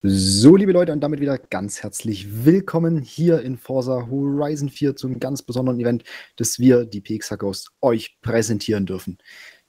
So, liebe Leute, und damit wieder ganz herzlich willkommen hier in Forza Horizon 4 zum ganz besonderen Event, das wir, die PXA Ghost, euch präsentieren dürfen.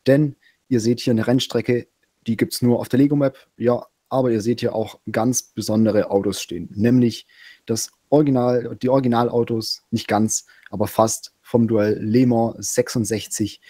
Denn ihr seht hier eine Rennstrecke, die gibt es nur auf der Lego-Map, ja, aber ihr seht hier auch ganz besondere Autos stehen, nämlich das Original, die Originalautos, nicht ganz, aber fast vom Duell Le Mans 66,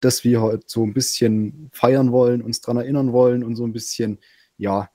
das wir heute so ein bisschen feiern wollen, uns daran erinnern wollen und so ein bisschen, ja,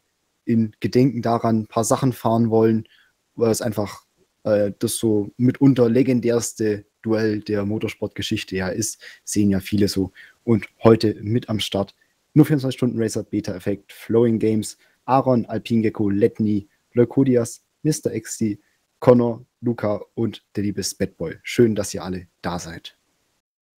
in Gedenken daran ein paar Sachen fahren wollen, weil es einfach äh, das so mitunter legendärste Duell der Motorsportgeschichte ja ist, sehen ja viele so. Und heute mit am Start nur 24 Stunden Racer, Beta Effekt, Flowing Games, Aaron, Alpine Gecko, Letney, Leukodias, Mr. XD, Connor, Luca und der liebe Spatboy. Schön, dass ihr alle da seid.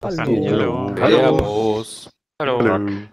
Hallo. Hallo. Hallo. Hallo. Hallo.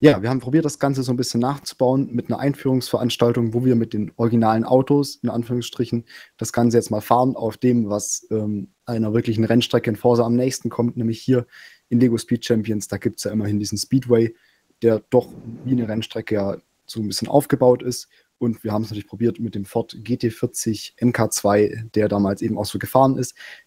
Ja, wir haben probiert, das Ganze so ein bisschen nachzubauen mit einer Einführungsveranstaltung, wo wir mit den originalen Autos, in Anführungsstrichen, das Ganze jetzt mal fahren auf dem, was ähm, einer wirklichen Rennstrecke in Forza am nächsten kommt, nämlich hier in Lego Speed Champions. Da gibt es ja immerhin diesen Speedway, der doch wie eine Rennstrecke ja so ein bisschen aufgebaut ist. Und wir haben es natürlich probiert mit dem Ford GT40 MK2, der damals eben auch so gefahren ist.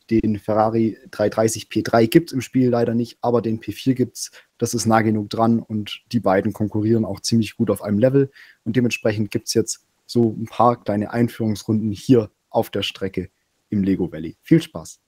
Den Ferrari 330 P3 gibt es im Spiel leider nicht, aber den P4 gibt es. Das ist nah genug dran und die beiden konkurrieren auch ziemlich gut auf einem Level. Und dementsprechend gibt es jetzt so ein paar kleine Einführungsrunden hier auf der Strecke im Lego Valley. Viel Spaß!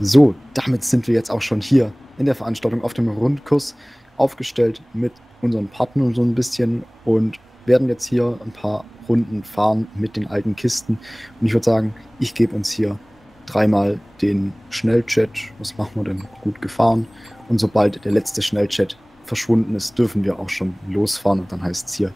So, damit sind wir jetzt auch schon hier in der Veranstaltung auf dem Rundkurs aufgestellt mit unseren Partnern so ein bisschen und werden jetzt hier ein paar Runden fahren mit den alten Kisten. Und ich würde sagen, ich gebe uns hier dreimal den Schnellchat. Was machen wir denn? Gut gefahren. Und sobald der letzte Schnellchat verschwunden ist, dürfen wir auch schon losfahren. Und dann heißt es hier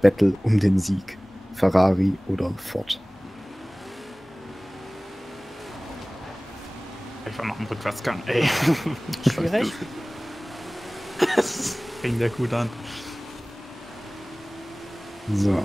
Battle um den Sieg. Ferrari oder Ford. Ich war noch im Rückwärtsgang, ey. Schwierig. Das fing ja gut an. So.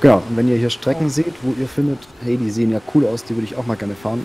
Genau, und wenn ihr hier Strecken seht, wo ihr findet, hey, die sehen ja cool aus, die würde ich auch mal gerne fahren,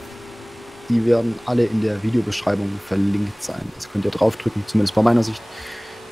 die werden alle in der Videobeschreibung verlinkt sein. Das könnt ihr draufdrücken, zumindest bei meiner Sicht.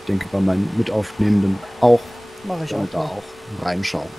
Ich denke bei meinen Mitaufnehmenden auch. Mache ich auch. Und da mal. auch reinschauen.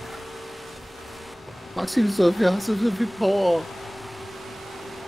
Maxi, du hast so viel Power.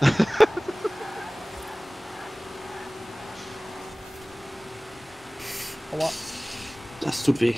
Aua. Das tut weh.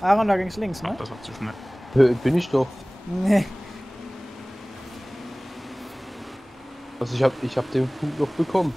Aaron, da ging's links, ne? Das war zu schnell. Bin ich doch. Nee. Also ich hab, ich hab den Punkt noch bekommen.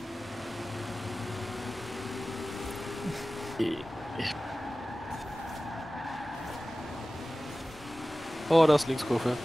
Oh, da ist Linkskurve.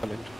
Talent.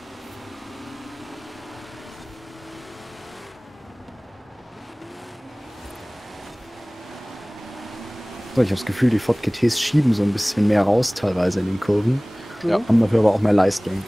So, ich habe das Gefühl, die Ford GTs schieben so ein bisschen mehr raus, teilweise in den Kurven. Ja. Haben dafür aber auch mehr Leistung.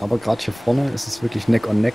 Aber gerade hier vorne ist es wirklich Neck on Neck.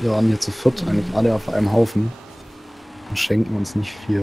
Wir waren hier zu viert, eigentlich alle auf einem Haufen. Und schenken uns nicht viel.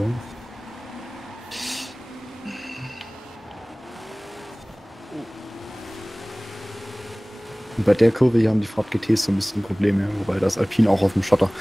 Und bei der Kurve hier haben die Ford GTs so ein bisschen Probleme, wobei das Alpine auch auf dem Schotter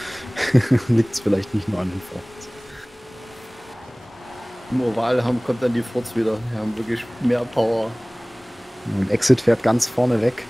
liegt es vielleicht nicht nur an den Fords. Im Oval haben, kommt dann die Forts wieder. Die haben wirklich mehr Power. Und Exit fährt ganz vorne weg.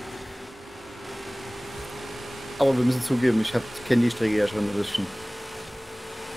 Aber wir müssen zugeben, ich kenne die Strecke ja schon ein bisschen.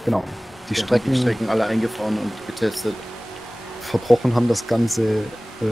Genau. Die Wir Strecken, die Strecken alle eingefahren und getestet. verbrochen haben das Ganze äh,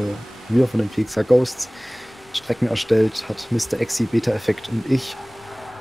wir von den PXA Ghosts. Strecken erstellt hat Mr. Exi, Beta Effekt und ich.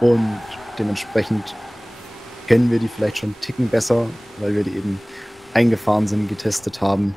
Und dementsprechend kennen wir die vielleicht schon einen Ticken besser, weil wir die eben eingefahren sind, getestet haben,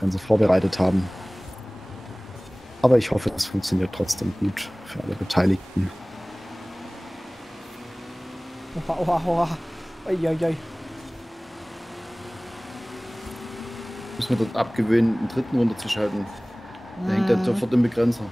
Ganze vorbereitet haben. Aber ich hoffe, das funktioniert trotzdem gut für alle Beteiligten. Aua, aua, aua. Uiuiui. Müssen wir dort abgewöhnen, einen dritten runterzuschalten. Der hängt dann sofort im Begrenzer.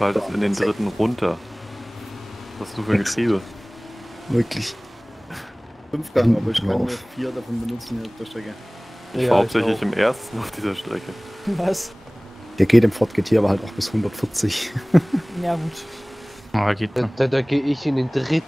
Schaltest in den dritten runter. Was hast du für ein Getriebe? Wirklich. Fünfgang, aber ich kann vier davon benutzen hier auf der Strecke. Ich Ja, ich hauptsächlich im ersten auf dieser Strecke. Was? Der geht im Ford GT aber halt auch bis 140. Ja, gut. Aber geht Da, da, da gehe ich in den dritten.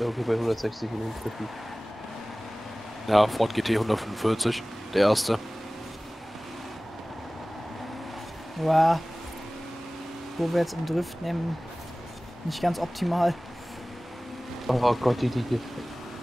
Ja, okay, bei 160 in den dritten. Ja, Ford GT 145, der erste. Ja. Wo wir jetzt im Drift nehmen, nicht ganz optimal. Oh Gott, die Linie.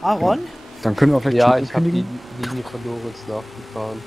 Aaron? Dann können wir vielleicht Ja, ich habe die. Linie verloren ins Nachgefahren.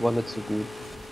War nicht so gut.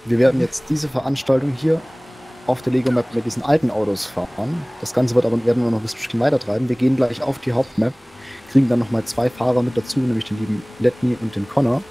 Wir werden jetzt diese Veranstaltung hier auf der Lego Map mit diesen alten Autos fahren. Das Ganze wird aber werden wir noch ein bisschen weiter treiben. Wir gehen gleich auf die Hauptmap, kriegen dann nochmal zwei Fahrer mit dazu, nämlich den lieben Letney und den Connor.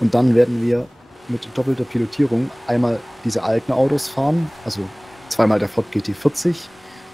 Und dann werden wir mit doppelter Pilotierung einmal diese alten Autos fahren, also zweimal der Ford GT40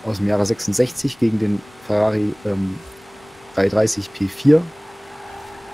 aus dem Jahre 66 gegen den Ferrari ähm, 330 P4,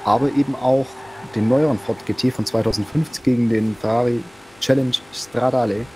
aber eben auch den neueren Ford GT von 2005 gegen den Ferrari Challenge Stradale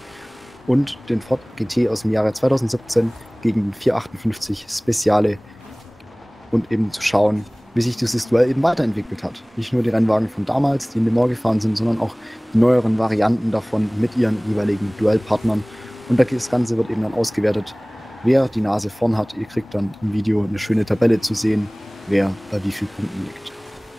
und den Ford GT aus dem Jahre 2017 gegen den 458 Speciale und eben zu schauen, wie sich dieses Duell eben weiterentwickelt hat. Nicht nur die Rennwagen von damals, die in Le Mans gefahren sind, sondern auch die neueren Varianten davon mit ihren jeweiligen Duellpartnern. Und das Ganze wird eben dann ausgewertet, wer die Nase vorn hat. Ihr kriegt dann im Video eine schöne Tabelle zu sehen, wer bei wie vielen Punkten liegt.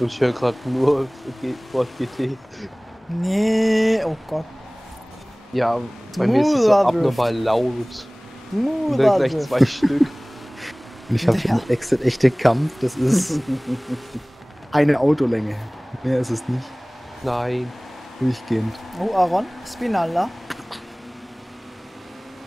Und ich höre gerade nur Ford GT. Nee, oh Gott. Ja, bei mir ist es so abnormal laut. Und dann gleich zwei Stück. Und ich habe Ja. einen Exit echte Kampf, das ist eine Autolänge. Mehr ist es nicht. Nein. Durchgehend. Oh, Aaron, Spinalla.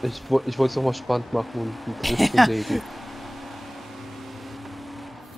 Ich, woll- ich wollte es nochmal spannend machen und einen Drift belegen.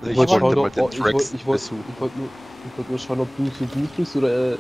Ich wollte wollte schauen, ob- den ich Tracks ich wollte- besuchen. ich wollte nur, ich wollte nur schauen, ob du so gut bist oder. äh,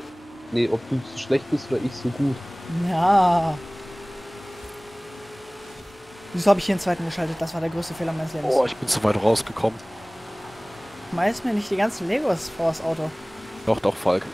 Nee, ob du so schlecht bist oder ich so gut. Ja. Wieso habe ich hier einen zweiten geschaltet? Das war der größte Fehler meines Lebens. Oh, ich bin zu weit rausgekommen. Schmeiß mir nicht die ganzen Legos vor das Auto. Doch, doch, Falk.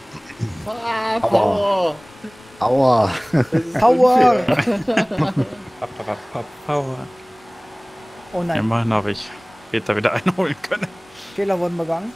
Aua. Aua. Power! Power. Oh nein, Immerhin habe ich Peter wieder einholen können. Fehler wurden begangen.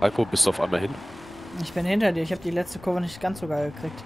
Falk, wo bist du auf einmal hin? Ich bin hinter dir, ich habe die letzte Kurve nicht ganz so geil gekriegt.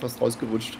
Fast rausgerutscht.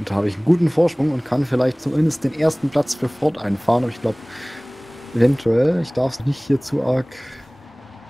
Und da habe ich einen guten Vorsprung und kann vielleicht zumindest den ersten Platz für Ford einfahren. Aber ich glaube, eventuell, ich darf es nicht hier zu arg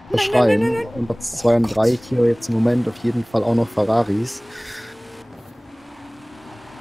verschreien. Und Platz 2 und 3 hier jetzt im Moment auf jeden Fall auch noch Ferraris.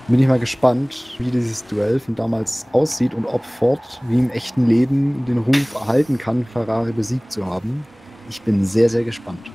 Bin ich mal gespannt, wie dieses Duell von damals aussieht und ob Ford wie im echten Leben den Ruf erhalten kann, Ferrari besiegt zu haben. Ich bin sehr, sehr gespannt.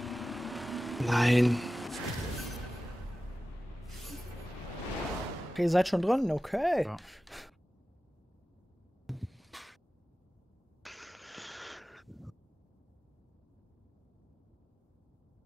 Nein. Okay, ihr seid schon drin, okay. Ja.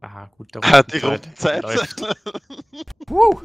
Ah, gut, der Ah, die Rundenzeit. Woo!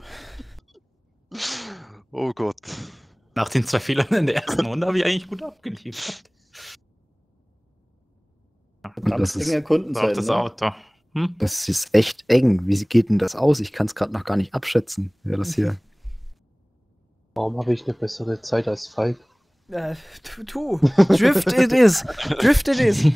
Oh Gott. Nach den zwei Fehlern in der ersten Runde habe ich eigentlich gut abgeliefert. Und das ist, Kundenzeit. das Ne? Auto. Hm? das ist echt eng. Wie geht denn das aus? Ich kann es gerade noch gar nicht abschätzen, wer das hier. Warum habe ich eine bessere Zeit als Falk? Äh, tu, tu. Drift it is. Drift it is.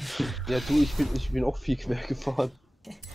Ja, du, ich bin, ich bin auch viel quer gefahren.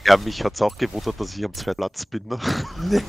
Ja, mich hat's auch gewundert, dass ich am zweiten Platz bin. Ne?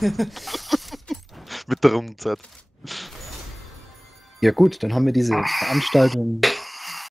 Mit der Rundenzeit. Ja gut, dann haben wir diese Veranstaltung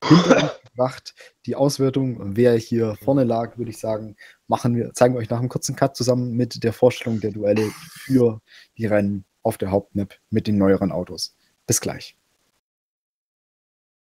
hinter uns gebracht. Die Auswertung, wer hier vorne lag, würde ich sagen, machen wir, zeigen wir euch nach einem kurzen Cut zusammen mit der Vorstellung der Duelle für die Rennen auf der Hauptmap mit den neueren Autos. Bis gleich.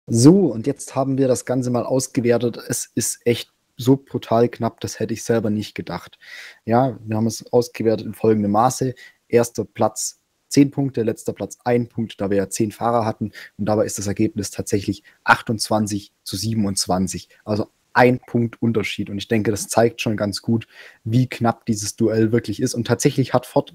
So, und jetzt haben wir das Ganze mal ausgewertet. Es ist echt so brutal knapp, das hätte ich selber nicht gedacht. Ja, wir haben es ausgewertet in folgendem Maße. Erster Platz 10 Punkte, letzter Platz 1 Punkt, da wir ja 10 Fahrer hatten. Und dabei ist das Ergebnis tatsächlich 28 zu 27. Also ein Punkt Unterschied. Und ich denke, das zeigt schon ganz gut, wie knapp dieses Duell wirklich ist. Und tatsächlich hat Ford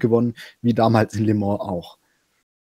gewonnen, wie damals in Le Mans auch.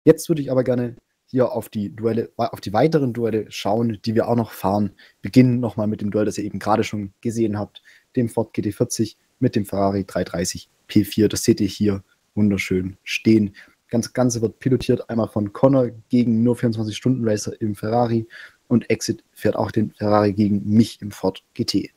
Jetzt würde ich aber gerne hier auf die Duelle, auf die weiteren Duelle schauen, die wir auch noch fahren. Beginnen nochmal mit dem Duell, das ihr eben gerade schon gesehen habt, dem Ford GT40 mit dem Ferrari 330 P4. Das seht ihr hier wunderschön stehen. Das Ganze wird pilotiert einmal von Connor gegen nur 24-Stunden-Racer im Ferrari und Exit fährt auch den Ferrari gegen mich im Ford GT.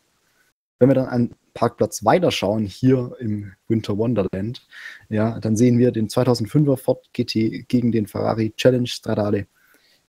Wenn wir dann einen Parkplatz weiterschauen, hier im Winter Wonderland, ja, dann sehen wir den 2005er Ford GT gegen den Ferrari Challenge Stradale.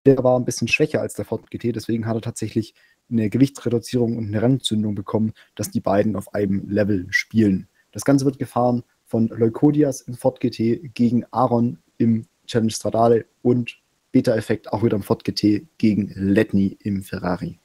Der war ein bisschen schwächer als der Ford GT, deswegen hat er tatsächlich eine Gewichtsreduzierung und eine Rennzündung bekommen, dass die beiden auf einem Level spielen. Das Ganze wird gefahren von Leukodias im Ford GT gegen Aaron im Challenge Stradale und Beta-Effekt auch wieder im Ford GT gegen Letny im Ferrari.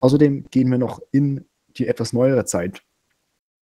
Außerdem gehen wir noch in die etwas neuere Zeit.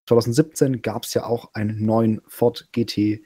2017 gab es ja auch einen neuen Ford GT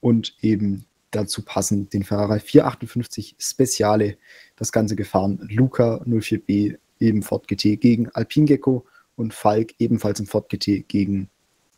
und eben dazu passend den Ferrari 458 Speciale. Das Ganze gefahren Luca 04B eben Ford GT gegen Alpine Gecko und Falk ebenfalls im Ford GT gegen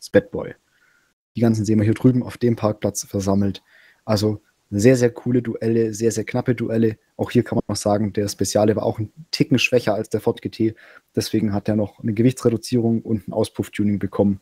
Spatboy. Die ganzen sehen wir hier drüben auf dem Parkplatz versammelt. Also sehr, sehr coole Duelle, sehr, sehr knappe Duelle. Auch hier kann man noch sagen, der Speziale war auch ein Ticken schwächer als der Ford GT. Deswegen hat er noch eine Gewichtsreduzierung und ein Auspufftuning bekommen.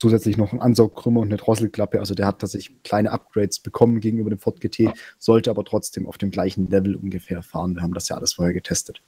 Zusätzlich noch ein Ansaugkrümmer und eine Drosselklappe. Also der hat tatsächlich kleine Upgrades bekommen gegenüber dem Ford GT, sollte aber trotzdem auf dem gleichen Level ungefähr fahren. Wir haben das ja alles vorher getestet.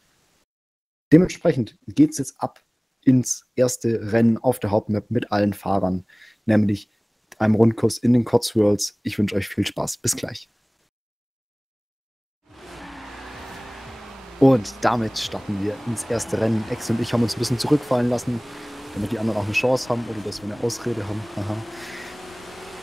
Dementsprechend geht es jetzt ab ins erste Rennen auf der Hauptmap mit allen Fahrern, nämlich einem Rundkurs in den Cotswolds. Ich wünsche euch viel Spaß. Bis gleich. Und damit starten wir ins erste Rennen. Ex und ich haben uns ein bisschen zurückfallen lassen, damit die anderen auch eine Chance haben oder dass wir eine Ausrede haben.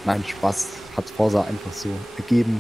Nein, Spaß hat Forsa einfach so ergeben.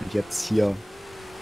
Und jetzt hier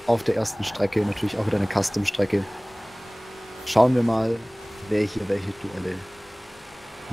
auf der ersten Strecke, natürlich auch wieder eine Custom-Strecke. Schauen wir mal, wer hier welche Duelle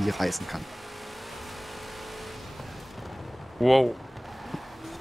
hier reißen kann. Wow.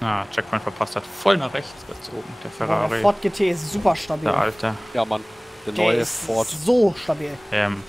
Ah, Checkpoint verpasst hat. Voll nach rechts gezogen, der Ferrari. Der Ford GT ist super stabil. Der alte. Ja, Mann. Der Der neue ist Ford. so stabil. Ähm,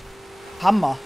Hammer.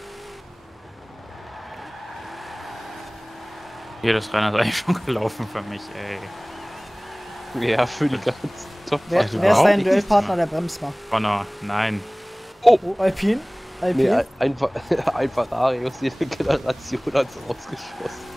jedes Rennen ist eigentlich schon gelaufen für mich, ey. Ja, für die ganzen Top. Wer, Also wer ist dein Duellpartner, der bremst mal? Connor, nein. Oh, Alpine? Nee, Alpine? ein, einfach- ein Ferrari aus jeder Generation hat es rausgeschossen.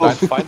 Dein Fun,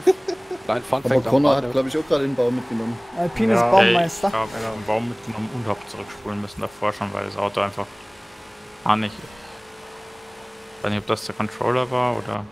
dein Fun Aber Connor hat, glaube ich, auch gerade den Baum mitgenommen. Alpine ist ey, Baumeister. Ich hat einen Baum mitgenommen und hab zurückspulen müssen davor schon, weil das Auto einfach gar nicht. Ich weiß nicht, ob das der Controller war oder.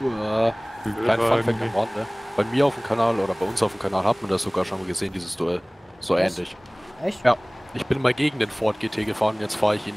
Ja, Klein Über Fun Fact irgendwie. am Rande. Bei mir auf dem Kanal oder bei uns auf dem Kanal hat man das sogar schon mal gesehen, dieses Duell. So Was? ähnlich. Echt? Ja. Ich bin mal gegen den Ford GT gefahren, jetzt fahre ich ihn.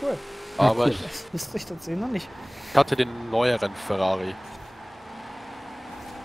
Cool. Aber ich Das wüsste ich tatsächlich noch nicht. Hatte den neueren Ferrari.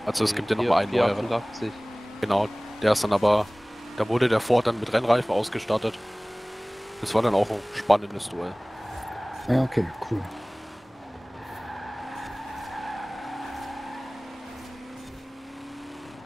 Also es gibt ja noch mal einen neueren. 488. Genau, der ist dann aber, da wurde der Ford dann mit Rennreifen ausgestattet. Das war dann auch ein spannendes Duell. Ja, okay, cool.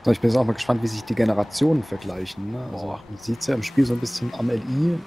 So, ich bin jetzt auch mal gespannt, wie sich die Generationen vergleichen. Ne? Also, man sieht es ja im Spiel so ein bisschen am LI,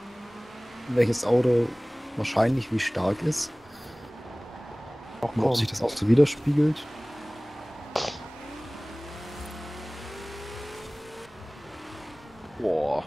welches Auto wahrscheinlich wie stark ist. Ach Und ob sich das auch so widerspiegelt. Boah.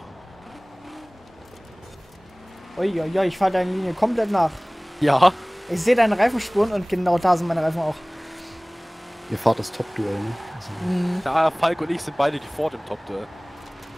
Uiuiui, ich fahre deine Linie komplett nach. Ja, Ich sehe deine Reifenspuren und genau da sind meine Reifen auch. Ihr fahrt das Top-Duell, ne? Also, da Falk und ich sind beide die Ford im Top-Duell.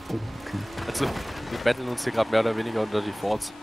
oh, okay. Also, wir battlen uns hier gerade mehr oder weniger unter die Fords.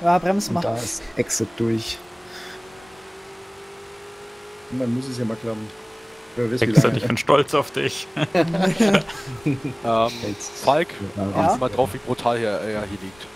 Ja, brems mal. da ist Exit durch. Man muss es ja mal klappen. Wer weiß, ich bin stolz auf dich. Ähm, Falk, Ja. achte mal drauf, wie brutal hier, er hier liegt.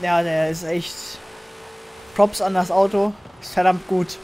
Ja, der ist echt. Props an das Auto. Ist verdammt gut.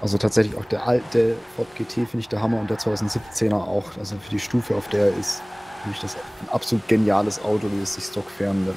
Also tatsächlich auch der alte Ford GT finde ich der Hammer und der 2017er auch. Also für die Stufe, auf der er ist, finde ich das ein absolut geniales Auto, wie es sich Stock fahren,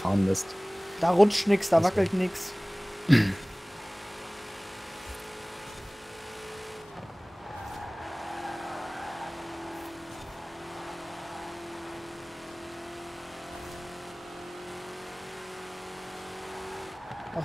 fahren lässt. Da rutscht nix, da wackelt nix.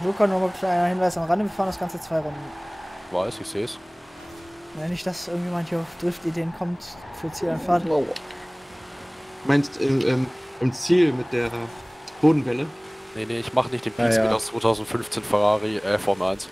Luca, nur mal ein kleiner Hinweis am Rande, wir fahren das Ganze zwei Runden. Weiß, ich sehe es. Wenn nicht, dass irgendjemand hier auf Driftideen kommt für Zielanfahrt. Meinst im, im, im Ziel mit der Bodenwelle? Nee, nee, ich mache nicht den Ja, Beats ja. mit aus 2015 Ferrari äh, Formel 1.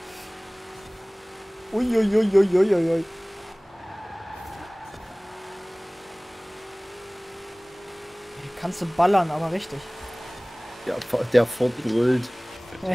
Uiuiuiuiuiui. Kannst du ballern, aber richtig. Ja, der Ford brüllt.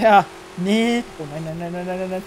Ja, nee. Oh nein, nein, nein, nein, nein, nein, nein.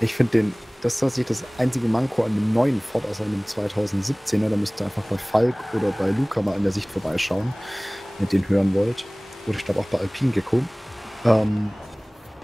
Ich finde den, das ist tatsächlich das einzige Manko an dem neuen Ford, also an dem 2017er. Da müsst ihr einfach bei Falk oder bei Luca mal in der Sicht vorbeischauen, wenn ihr den hören wollt. Oder ich glaube auch bei Alpine Gecko. Ähm,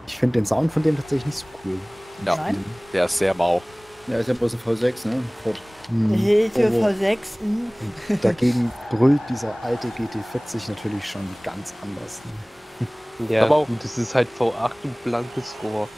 ich finde den Sound von dem tatsächlich nicht so cool. Ja, Nein. der ist sehr mau. Ja, ist ja bloß ein V6, ne? Ford. Hm. Hilfe Oh, oh. V6. mm. Und dagegen brüllt dieser alte GT40 natürlich schon ganz anders. Ne? Ja, Aber auch- gut, das ist halt V8 und blankes Rohr.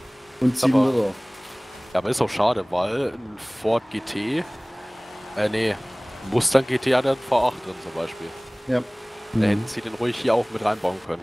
Und 7 Aber- Liter. Ja, aber ist auch schade, weil ein Ford GT, äh, nee, Mustang GT hat ja ein V8 drin zum Beispiel. Ja. Da Hm. hätten sie den ruhig hier auch mit reinbauen können.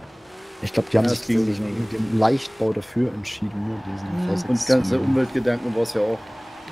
Ich glaube, die haben Ja, sich gegen ne? den Leichtbau dafür entschieden, nur diesen Mhm. V6 Und ganze. Umweltgedanken war es ja auch.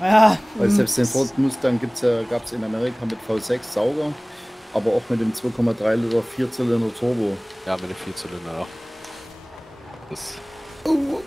Ja, Weil mm. selbst den Ford Mustang gibt's ja, gab es in Amerika mit V6 Sauger, aber auch mit dem 2,3 Liter Vierzylinder Turbo. Ja, mit dem Vierzylinder, ja. Das,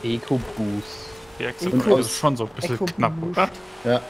Eco-Boost. Die Eco- Exit ist schon so ein bisschen Eco- knapp, oder? Ja,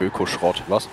Ökoschrott, was?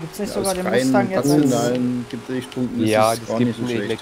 Gibt's nicht aus sogar den Mustang jetzt als... rationalen Gesichtspunkten ist Ja, es gibt nicht so einen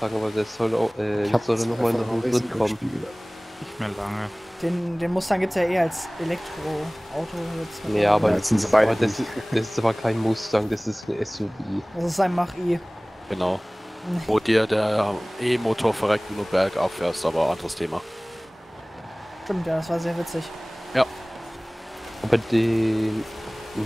sagen aber der soll auch, äh, Ich soll zwei nochmal nach dem Ferraris Dritt kommen. Nicht mehr lange. Den, den Mustang gibt's ja eher als Elektroauto jetzt. Ja, aber, Ja, jetzt sind sie aber beide das, ist, das ist aber kein Mustang, das ist ein SUV. Das ist ein Mach-I. Genau. Wo dir der E-Motor verreckt, wenn du bergab fährst, aber anderes Thema. Stimmt, ja, das war sehr witzig. Aber den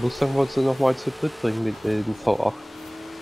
Mustang wolltest du nochmal zu dritt bringen mit dem V8.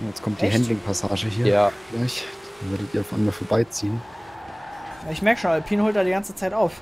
Jetzt kommt die? Handling-Passage hier Ja, gleich. Dann werdet ihr von mir vorbeiziehen. Ja, Ich merke schon, Alpine holt da die ganze Zeit auf.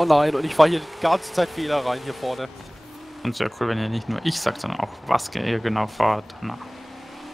Oh nein, und ich fahre hier die ganze Zeit Fehler rein hier vorne. Und sehr cool, wenn ihr nicht nur ich sagt, sondern auch was ihr genau fahrt. Na,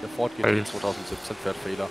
Der Ford GT Weil- 2017 fährt Fehler.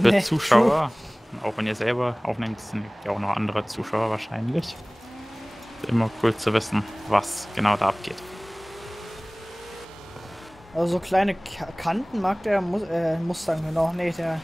für Nee, Zuschauer, auch wenn ihr selber aufnehmt, sind ja auch noch andere Zuschauer wahrscheinlich. Ist immer cool zu wissen, was genau da abgeht. Also so kleine Ka- Kanten mag der Mus äh, Mustang, genau. Nee, der,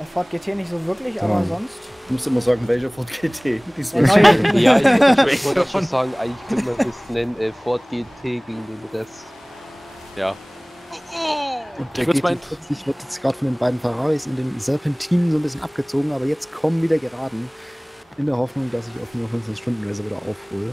der Ford GT nicht so wirklich, aber Ja. sonst. Ich muss immer sagen, welcher Ford GT. Der Diesmal neue, ja ich, ich wollte schon sagen, eigentlich könnte man das nennen äh, Ford GT gegen den Rest. Ja. Und Ich der würd's meinen- GT40 wird jetzt gerade von den beiden Ferraris in den Serpentinen so ein bisschen abgezogen, aber jetzt kommen wieder geraden. In der Hoffnung, dass ich auf nur 15 Stunden Racer wieder aufhole.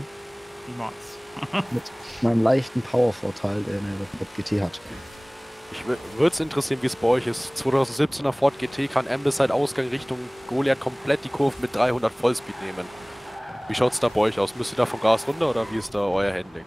Niemals. Mit meinem leichten Powervorteil, den der Ford GT hat. Ich würde es interessieren, wie es bei euch ist. 2017er Ford GT kann Ambleside Ausgang Richtung Goliath komplett die Kurve mit 300 Vollspeed nehmen. Wie schaut's da bei euch aus? Müsst ihr da vom Gas runter oder wie ist da euer Handling?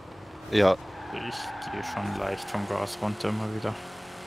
Ja, Ich gehe schon leicht vom Gas runter immer wieder.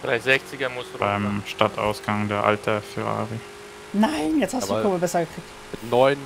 360er muss runter. Beim Stadtausgang der alte Ferrari. nein, jetzt hast du Aber- die Kurve besser gekriegt. Mit neuen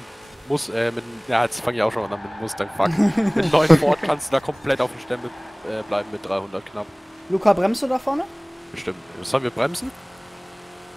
muss, äh, mit, ja, jetzt fange ich auch schon an mit Mustang, fuck. mit neuen Ford kannst du da komplett auf dem Stempel äh, bleiben mit 300 knapp. Luca, bremst du da vorne? Bestimmt. Sollen wir bremsen?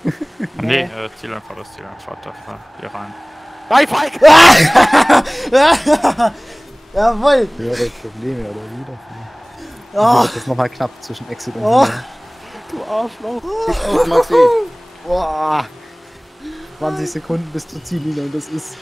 Nee, Nee. äh, Zieleinfahrt ist Zieleinfahrt, da fahr hier rein. Nein, Falk! Jawohl! Höhere Probleme oder wieder. Oh, Das ist nochmal knapp zwischen Exit und Oh. Du Arschloch! auf, Maxi. Boah. 20 Sekunden bis zur Ziellinie und das ist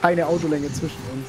keine Autolänge zwischen uns.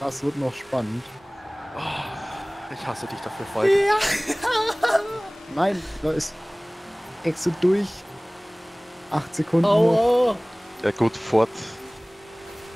Das wird noch spannend. Ich hasse dich dafür, Falk. Nein, da ist Exit durch. 8 Sekunden. oh, ja gut, Ford.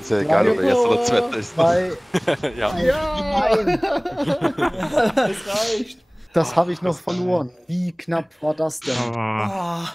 Ist ja egal, ob er erster oder zweiter ist. Zwei, ja. Nein, das reicht. das habe ich noch verloren. Wie knapp war das denn? Oh,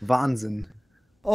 Wahnsinn. oh.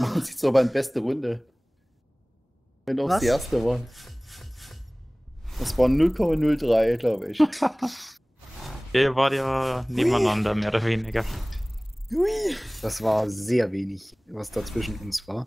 Man sieht so aber in beste Runde. Wenn auch Was? die erste war. Das war 0,03, glaube ich. ihr wart ja nebeneinander, mehr oder weniger. Hui. Das war sehr wenig, was da zwischen uns war.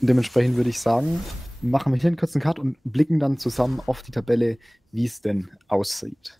Und dementsprechend würde ich sagen, machen wir hier einen kurzen Cut und blicken dann zusammen auf die Tabelle, wie es denn aussieht.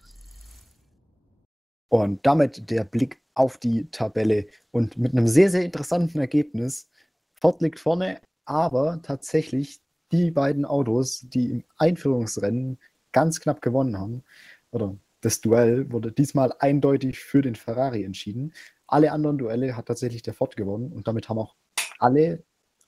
Und damit der Blick auf die Tabelle und mit einem sehr, sehr interessanten Ergebnis. Ford liegt vorne, aber tatsächlich die beiden Autos, die im Einführungsrennen ganz knapp gewonnen haben, oder das Duell wurde diesmal eindeutig für den Ferrari entschieden. Alle anderen Duelle hat tatsächlich der Ford gewonnen und damit haben auch alle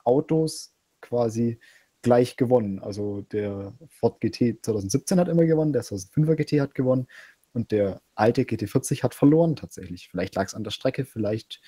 Autos quasi gleich gewonnen. Also der Ford GT 2017 hat immer gewonnen, der 2005er GT hat gewonnen und der alte GT40 hat verloren tatsächlich. Vielleicht lag es an der Strecke, vielleicht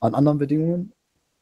an anderen Bedingungen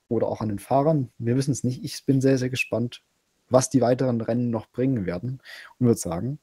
oder auch an den Fahrern. Wir wissen es nicht. Ich bin sehr, sehr gespannt, was die weiteren Rennen noch bringen werden und würde sagen,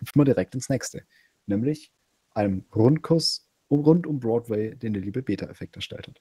hüpfen wir direkt ins nächste, nämlich einem Rundkurs um, rund um Broadway, den der liebe Beta-Effekt erstellt hat.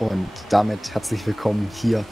Und damit herzlich willkommen hier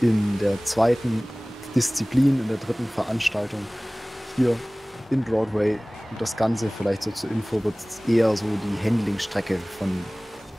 in der zweiten Disziplin, in der dritten Veranstaltung hier in Broadway. Und das Ganze vielleicht so zur Info wird eher so die Handlingstrecke von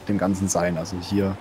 dem Ganzen sein. Also hier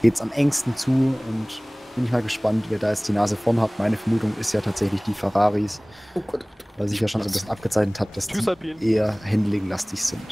geht es am engsten zu und bin ich mal gespannt, wer da jetzt die Nase vorn hat. Meine Vermutung ist ja tatsächlich die Ferraris, Oh Gott. weil sich ja schon so ein bisschen abgezeichnet hat, dass Tschüss, Alpin. die eher handlinglastig sind.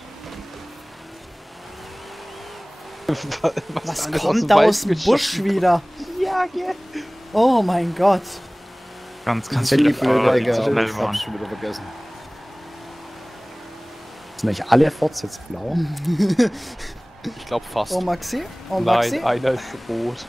Was alles kommt da aus dem Busch wieder? Ja, gell. Oh mein Gott. Ganz, ganz viele schnell ich hab's schon wieder vergessen. Sind eigentlich alle Forts jetzt blau? Ich glaube fast. Oh Maxi. Oh Maxi. Nein, einer ist rot.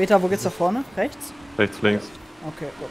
Beta, wo geht's da vorne? Rechts? Rechts, links. Okay, gut.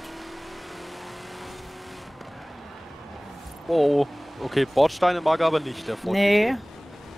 Oh, okay, Bordsteine mag er aber nicht, der Ford Nee,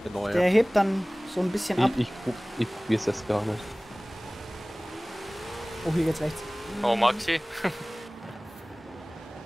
der neue. der hebt dann so ein bisschen ab. Ich, ich, ich probier's erst gar nicht. Oh, hier geht's rechts. Oh, Maxi.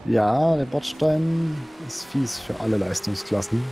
Ja, der Bordstein ist fies für alle Leistungsklassen.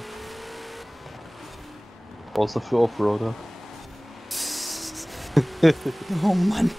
Außer für Offroader. Oh Mann.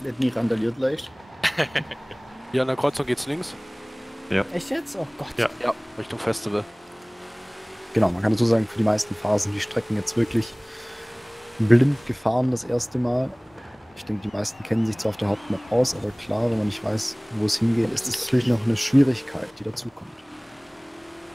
Wird nie randaliert leicht. Hier an der Kreuzung geht's links. Echt jetzt? Oh Gott. Ja. Ja, Richtung Festival. Genau, man kann dazu sagen, für die meisten sind die Strecken jetzt wirklich blind gefahren das erste Mal. Ich denke, die meisten kennen sich zwar auf der Hauptmap aus, aber klar, wenn man nicht weiß, wo es hingeht, ist es natürlich noch eine Schwierigkeit, die dazukommt.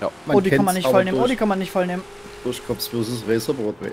Ja. Oh, die kann man nicht aber vollnehmen. Oh, die kann man nicht vollnehmen. Durch Cops vs. Racer Broadway.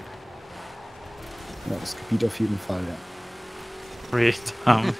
Ja, das Gebiet auf jeden Fall, ja. Recht haben.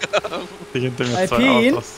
Die hinter mir zwei Alpin? Autos. Ist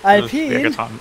schwer Alpin. getan.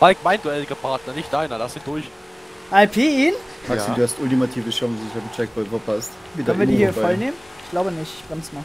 Mike, mein duelliger Partner, nicht deiner, lass ihn durch. Alpin? Maxi, Ja. du hast ultimative Chance, ich habe den Checkpoint verpasst. Wieder Können wir die hier vorbei. vollnehmen? Ich glaube nicht. Ich bremse mal.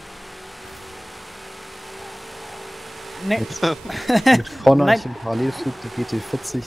Nee. Mit Connor Nein. im Parallelflug der GT40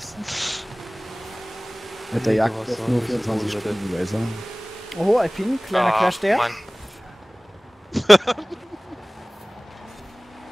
mit der Jagd auf nur nicht so 24 gute. Stunden Racer. Oh, Alpin. Kleiner Ah, Quersteher. Mann.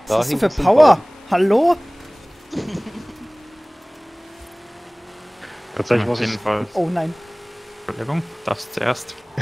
Was hast du für Power? Hallo? Tatsächlich Auf muss ich, jeden Fall. Oh nein. Entschuldigung, darfst zuerst.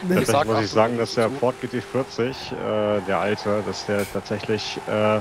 tatsächlich Sag muss ich sagen, dass der. Ford GT40, äh, der alte, dass der tatsächlich äh,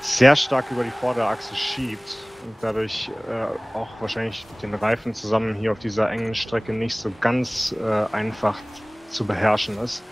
sehr stark über die Vorderachse schiebt und dadurch äh, auch wahrscheinlich mit den Reifen zusammen hier auf dieser engen Strecke nicht so ganz äh, einfach zu beherrschen ist.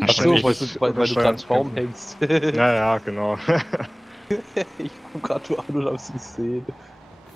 Achso, Wahrscheinlich weil du, weil, weil du gerade Baum hängst. Ja, ja, genau. ich komm gerade nur an und hab's gesehen.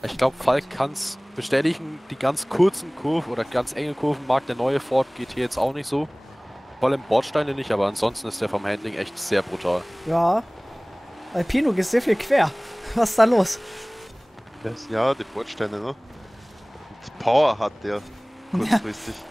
Ich glaube, Falk kann's bestätigen, die ganz kurzen Kurven oder ganz enge Kurven mag der neue Ford GT jetzt auch nicht so. Vor allem Bordsteine nicht, aber ansonsten ist der vom Handling echt sehr brutal. Ja. Alpin, du gehst sehr viel quer. Was ist da los? Ja, die Bordsteine, ne? Und Power hat der kurzfristig.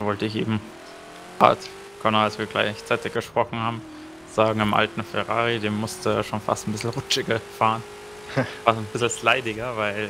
Wollte ich eben, hat Connor, als wir gleichzeitig gesprochen haben, sagen, im alten Ferrari, dem musste er schon fast ein bisschen rutschiger fahren. Fast ein bisschen slidiger, weil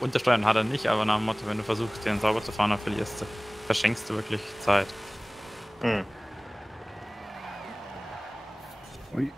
Untersteuern hat er nicht, aber nach dem Motto, wenn du versuchst, den sauber zu fahren, dann verlierst du, verschenkst du wirklich Zeit. Hm. Ui.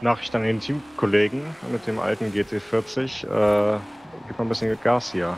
Nachricht an den Teamkollegen mit dem alten GT40. Äh, gib mal ein bisschen Gas hier.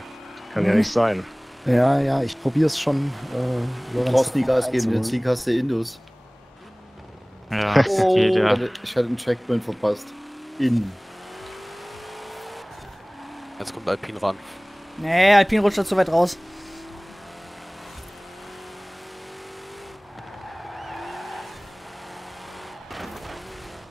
Kann ja Mhm. nicht sein. Ja, ja, ich probiere es schon. Äh, Du brauchst nie Gas geben, den Sieg hast du Indus. Ja, das Oh. geht Ich ja. hatte, ich hatte den Checkpoint verpasst. In. Jetzt kommt Alpin ran. Nee, Alpin rutscht da zu weit raus.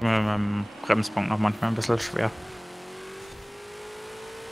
Mit dem Bremspunkt noch manchmal ein bisschen schwer.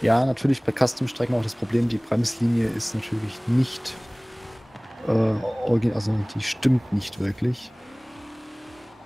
Ja, natürlich bei Custom-Strecken auch das Problem, die Bremslinie ist natürlich nicht, äh, also die stimmt nicht wirklich.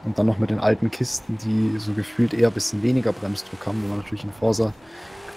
Und dann noch mit den alten Kisten, die so gefühlt eher ein bisschen weniger Bremsdruck haben, wo man natürlich in Forsa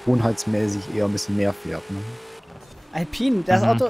gewohnheitsmäßig eher ein bisschen mehr fährt. Ne? Alpine, das Mhm. Auto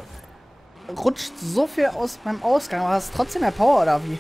rutscht so viel aus beim Ausgang, aber hast trotzdem mehr Power oder wie?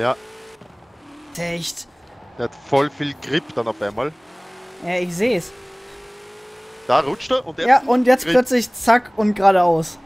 Ja, Echt? der hat voll viel Grip dann auf einmal. Ja, ich seh's. Da rutscht er und jetzt. Ja, und jetzt Grip. plötzlich zack und geradeaus.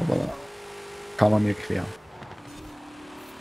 Aber da kam er mir quer.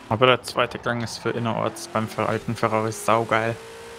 Aber der zweite Gang ist für innerorts beim alten Ferrari saugeil.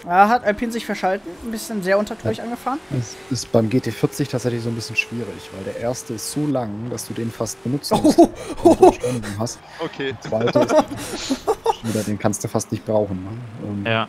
Ja, hat Alpine sich verschalten, ein bisschen sehr untertürlich angefahren. Das ist beim GT40 tatsächlich so ein bisschen schwierig, weil der erste ist so lang, dass du den fast benutzen Oh, musst, wenn du Stunden hast. Okay. Der zweite ist wieder, den kannst du fast nicht brauchen. Ne? Und Ja.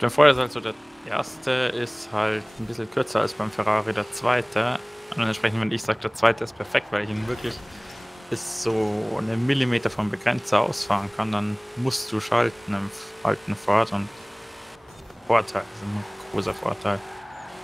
Der Vorteil ist halt so, der erste ist halt ein bisschen kürzer als beim Ferrari der zweite. Und entsprechend, wenn ich sage, der zweite ist perfekt, weil ich ihn wirklich bis so eine Millimeter vom Begrenzer ausfahren kann, dann musst du schalten im alten Ford und Vorteil, das ist ein großer Vorteil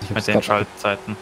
ich mit habe den es gerade Schaltzeiten.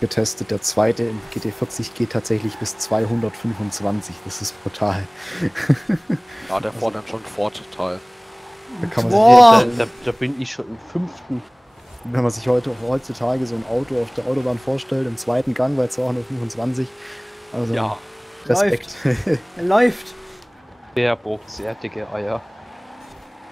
getestet. Der zweite im GT40 geht tatsächlich bis 225. Das ist brutal. Ja, der fordert schon Vorteil. Da kann man sich. Da, da, da bin ich schon im fünften. wenn man sich heute heutzutage so ein Auto auf der Autobahn vorstellt, im zweiten Gang bei 225, also Ja. Respekt. Läuft. Der braucht sehr dicke Eier.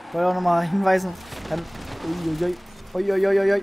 Ich wollte auch nochmal hinweisen, beim, uiuiui, uiuiuiui,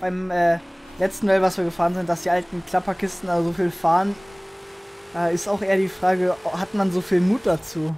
beim äh, letzten Duell, was wir gefahren sind, dass die alten Klapperkisten da so viel fahren, äh, ist auch eher die Frage, hat man so viel Mut dazu?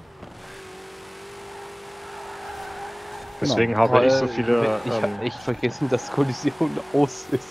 Deswegen habe ich so viele. Ich ähm, habe echt vergessen, dass Kollision aus ist.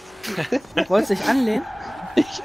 Du wolltest dich anlehnen? Ich,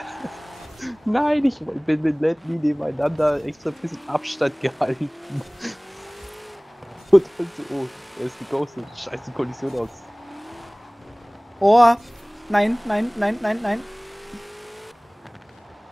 nein, ich bin mit Ledley nebeneinander extra ein bisschen Abstand gehalten. Und dann so, oh, er ist geghostet. Scheiße, Kollision aus. Oh, nein, nein, nein, nein, nein.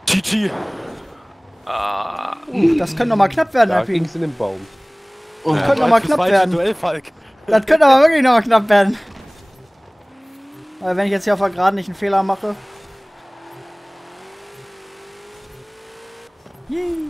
GG. Ah, Uh, das könnte noch mal knapp werden, Da Alpin. ging's in den Baum. Das könnte noch mal knapp werden. Duell, Falk. Das könnte aber wirklich noch mal knapp werden. Aber wenn ich jetzt hier auf der Geraden nicht einen Fehler mache. Yay.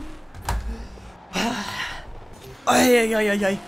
Eieieiei.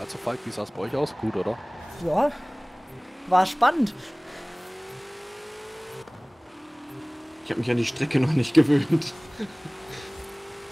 Also Falk, wie sah es bei euch aus? Gut, oder? Ja, war spannend. Ich habe mich an die Strecke noch nicht gewöhnt.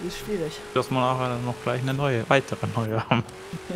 Ist schwierig. Dass wir nachher noch gleich eine neue, weitere neue haben.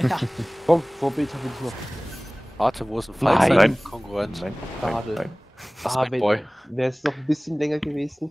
Ja. Komm, vor Beta bin ich noch. Warte, wo ist ein Falk? Nein. Sein Nein. Konkurrent. Schade. Das ist Ah, wenn- Boy. Wäre es noch ein bisschen länger gewesen?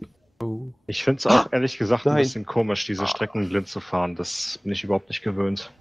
Ich finde es auch ehrlich gesagt ein Nein. bisschen komisch, diese Strecken blind zu fahren. Das bin ich überhaupt nicht gewöhnt.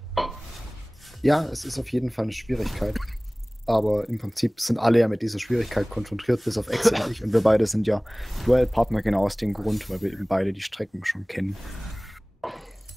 Ja, es ist auf jeden Fall eine Schwierigkeit. Aber im Prinzip sind alle ja mit dieser Schwierigkeit konfrontiert, bis auf Excel und ich. Und wir beide sind ja Duellpartner genau aus dem Grund, weil wir eben beide die Strecken schon kennen.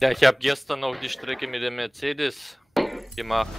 ja, ich habe gestern noch die Strecke mit dem Mercedes gemacht.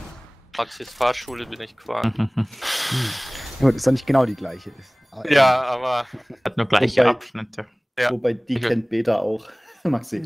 Maxis Fahrschule bin ich gefahren. Ja, ist ja nicht genau die gleiche. Aber, Ja, aber Hat nur gleiche Wobei- Abschnitte. Ja. Wobei die Ich- kennt Beta auch. Maxi.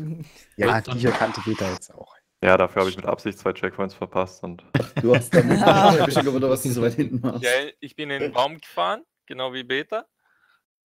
Ja, die hier kannte Beta jetzt auch. Ja, dafür habe ich mit Absicht zwei Checkpoints verpasst und Du hast dann ich bin schon gewundert, was du so weit hinten machst. ja, ich bin in den Baum gefahren, genau wie Beta.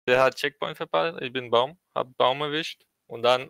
Der hat Checkpoint verpasst, ich bin Baum, hab Baum erwischt und dann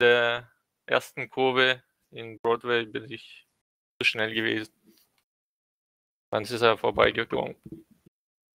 der ersten Kurve in Broadway bin ich zu schnell gewesen. Dann ist er vorbeigekommen.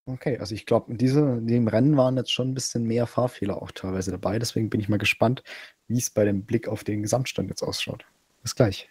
Okay, also ich glaube, in, in dem Rennen waren jetzt schon ein bisschen mehr Fahrfehler auch teilweise dabei. Deswegen bin ich mal gespannt, wie es bei dem Blick auf den Gesamtstand jetzt ausschaut. Bis gleich.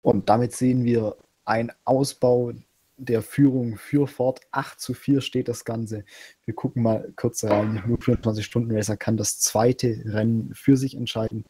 Und damit sehen wir einen Ausbau der Führung für Ford. 8 zu 4 steht das Ganze. Wir gucken mal kurz rein. Nur 24 Stunden Racer kann das zweite Rennen für sich entscheiden.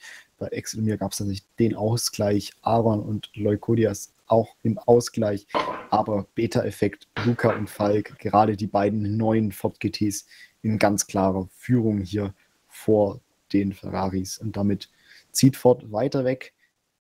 Bei mir gab es natürlich den Ausgleich. Aaron und Leukodias auch im Ausgleich. Aber Beta-Effekt, Luca und Falk, gerade die beiden neuen Ford GTs in ganz klarer Führung hier vor den Ferraris. Und damit zieht Ford weiter weg.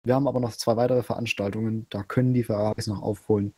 Wir haben aber noch zwei weitere Veranstaltungen. Da können die Ferraris noch aufholen.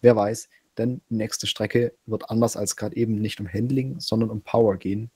Wer weiß, denn die nächste Strecke wird anders als gerade eben nicht um Handling, sondern um Power gehen.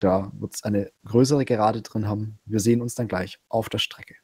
Da wird es eine größere Gerade drin haben. Wir sehen uns dann gleich auf der Strecke.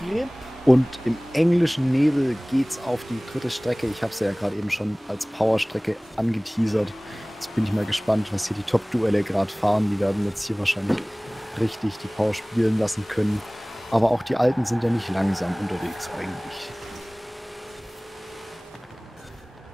Grip. Und im englischen Nebel geht's auf die dritte Strecke. Ich habe sie ja gerade eben schon als Powerstrecke angeteasert. Jetzt bin ich mal gespannt, was hier die Top-Duelle gerade fahren. Die werden jetzt hier wahrscheinlich richtig die Power spielen lassen können. Aber auch die Alten sind ja nicht langsam unterwegs eigentlich.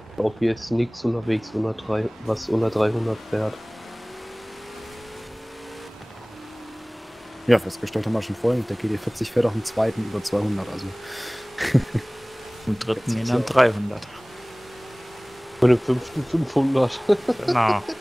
Ich glaube, hier ist nichts unterwegs, unter drei, was unter 300 fährt. Ja, festgestellt haben wir schon vorhin. Der GD40 fährt auch im zweiten über 200. Also Im dritten gehen dann ja. 300. Und im fünften 500. Genau.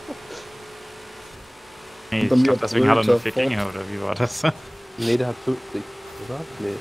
Nee, ich glaube, deswegen hat er nur vier. Gänge, oder wie war das? nee, der hat 50, oder? Nee.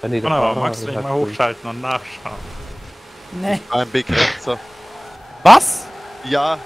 Ah, nee, Fahrer magst du dich hat mal 50. hochschalten und nachschauen? Nee. Ein Begrenzer. Was? Ja,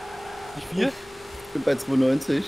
Wie viel? Ich bin bei 92.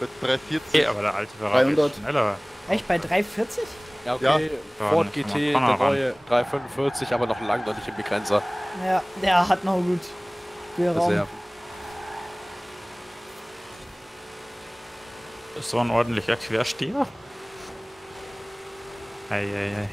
bei 340. Okay, aber der alte Ferrari 300. ist schneller. Echt bei 340? Ja, okay. Ja, Ford GT, der neue 345, aber noch lange noch nicht im Begrenzer. Ja, der hat noch gut. Spielraum. Reserven. Ist so ein ordentlicher Quersteher. Eieiei.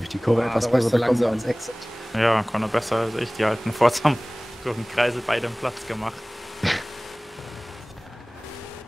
Durch die Kurve Ah, etwas da besser du kommen langsam. als Exit. Ja, Connor besser als ich. Die alten Forts haben durch den Kreisel beide einen Platz gemacht.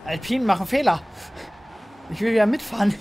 Alpinen machen Fehler. Ich will wieder mitfahren.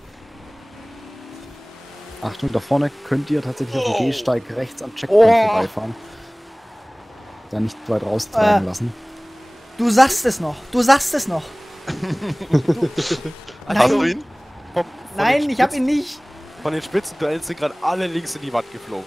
Achtung, da vorne könnt ihr tatsächlich auf dem Gehsteig rechts am Checkpoint Oh. vorbeifahren. Da nicht weit raustragen Äh. lassen. Du sagst es noch. Du sagst es noch. Hast du ihn? Nein, ich hab ihn nicht. Von den Spitzenduellen sind gerade alle links in die Wand geflogen.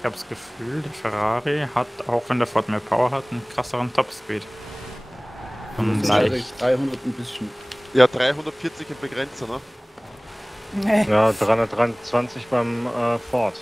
Ich habe das Gefühl, der Ferrari hat, auch wenn der Ford mehr Power hat, einen krasseren Topspeed. Und Das ist leicht. eigentlich 300 ein bisschen. Ja, 340 im Begrenzer, ne? Nee. Ja, 323 beim äh, Ford.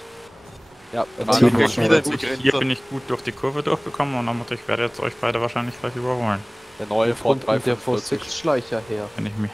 Ja, Also hier bin ich gut durch die Kurve durchgekommen und damit ich werde jetzt euch beide wahrscheinlich gleich überholen, der neue Ford Kommt der 345. V6-Schleicher her. wenn ich mich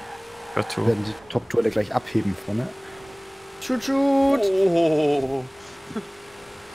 Wir werden die Top-Duelle gleich abheben vorne. Shoot, shoot. Oh,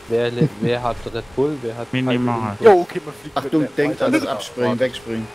Wer, wer hat Red Bull, wer hat Minimal. Jo, okay, man fliegt Achtung, mit- denkt an das Abspringen, wegspringen.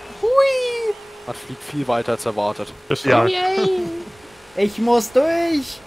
Man fliegt viel weiter als erwartet. Bis Ja. Ich muss durch.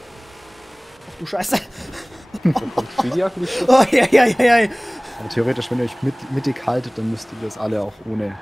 Ach du Scheiße. Oh, ja, ja, ja, ja. Aber theoretisch, wenn ihr euch mit, mittig haltet, dann müsst ihr das alle auch ohne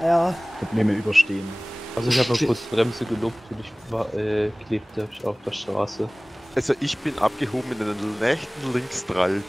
Ja, Probleme überstehen. Also ich habe mal kurz Bremse gelobt und ich war, äh, klebte auf der Straße. Also ich bin abgehoben in einen leichten Linksdrall.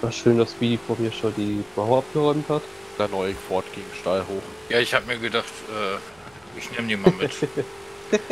War schön, dass Speedy vor mir schon die Bauer abgeräumt hat. Der neue Ford ging steil hoch. Ja, ich habe mir gedacht, äh, ich nehme die mal mit.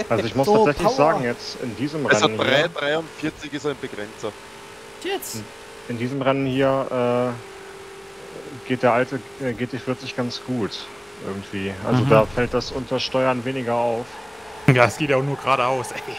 Also ich muss So, tatsächlich Power. sagen, jetzt in diesem Also Rennen hier, 343 ist ein Begrenzer. jetzt. in diesem Rennen hier äh, geht der alte äh, GT40 ganz gut irgendwie. Also Mhm. da fällt das Untersteuern weniger auf. Ja, es geht ja auch nur geradeaus, ey.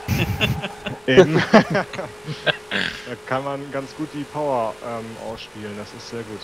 Eben. da kann man ganz gut die Power ähm, ausspielen, das ist sehr gut.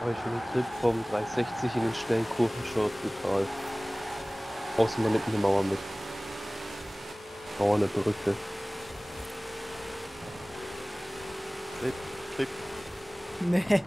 Aber ich finde den Grip vom 360 in den schnellen Kurven schon brutal. Außer man nimmt eine Mauer mit. Mauer, eine Brücke. Nee.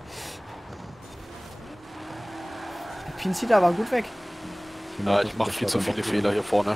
Alpin zieht aber gut weg. Ja, ich mache viel zu viele Fehler hier vorne.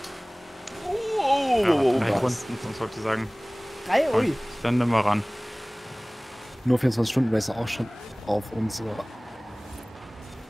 Oh, Ja, drei Runden, sonst sollte ich sagen, Drei, ui. dann nimm mal ran. Nur 24 Stunden Racer auch schon auf unserer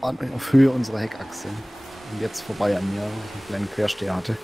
an, auf Höhe unserer Heckachse. Und jetzt vorbei an mir, weil ich einen kleinen Quersteher hatte.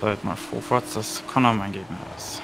Seid mal froh, Forts, dass Connor mein Gegner ist.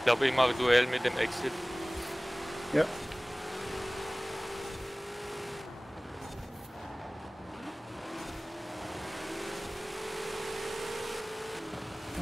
Ich glaube, ich mache Duell mit dem Exit.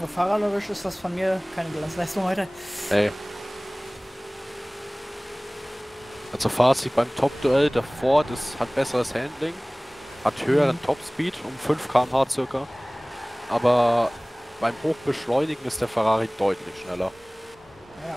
Aber fahrerlerisch ist das von mir keine Glanzleistung heute. Ey. Also Fazit beim Top-Duell, der Ford ist, hat besseres Handling, hat höheren Topspeed, um 5 km/h circa. Aber beim Hochbeschleunigen ist der Ferrari deutlich schneller. Ja.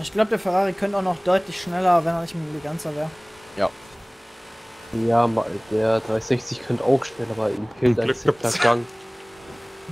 Ich glaube, der Ferrari könnte auch noch deutlich schneller, wenn er nicht mit Eleganzer wäre. Ja, mal, der 360 könnte auch schnell, aber ihm fehlt ein Gang.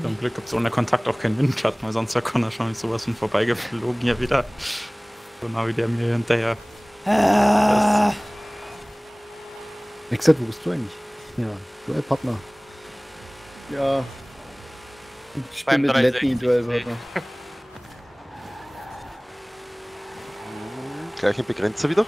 Zum Glück gibt es ohne Kontakt auch keinen Windschatten, weil sonst wäre Connor schon mit sowas von vorbeigeflogen hier wieder. So nah wie der mir hinterher. Ah, Exakt, wo bist du eigentlich? Ja, Duellpartner. Ja. Ich bin mit Letty 360 Duellpartner. Gleichen Begrenzer wieder.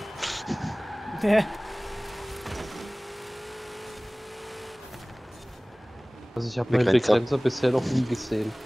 Also ich habe meinen Begrenzer. Begrenzer bisher noch nie gesehen.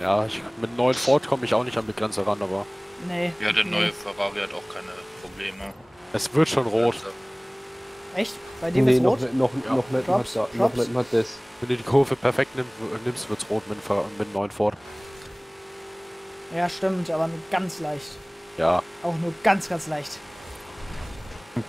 Ja, ich, mit einem neuen Ford komme ich auch nicht an Begrenzer ran, aber nee. Ja, der nee. neue Ferrari hat auch keine Probleme. es wird schon rot. Echt? Bei dem nee, ist noch, rot? nicht- noch, Ja. noch nicht Drops, mal da, noch nicht mal das. Wenn du die Kurve perfekt nimm, nimmst, wird's rot mit, mit dem neuen Ford. Ja, stimmt, aber nur ganz leicht. Ja, Auch nur ganz, ganz leicht.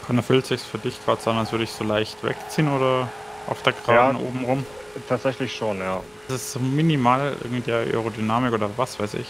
Connor, fühlt sich für dich gerade so an, als würde ich so leicht wegziehen oder auf der Geraden Ja. oben rum? Tatsächlich schon, ja. Das ist so minimal irgendwie der Aerodynamik oder was weiß ich.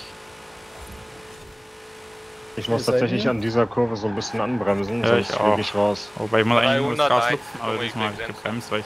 Ich muss tatsächlich an dieser Kurve so ein bisschen anbremsen, Ja, sonst ich fliege auch. ich raus. Wobei ich muss eigentlich nur das 300 Gas lupfen, aber diesmal habe ich gebremst, weil ich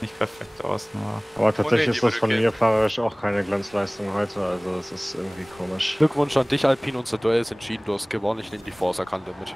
nicht perfekt aus war. Aber tatsächlich ist das von mir fahrerisch auch keine Glanzleistung heute, also es ist irgendwie komisch. Glückwunsch an dich, Alpine. Unser Duell ist entschieden. Du hast gewonnen. Ich nehme die Forsa-Kante mit.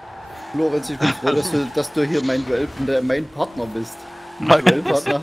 Lorenz, ich bin froh, dass du, dass du hier mein Duell, der, mein Partner bist. Mein Duellpartner.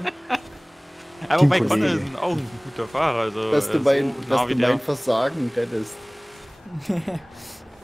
Aber Teamkollege. Connor ist auch ein guter Fahrer, also Dass du mein, so dass du mein Versagen rettest.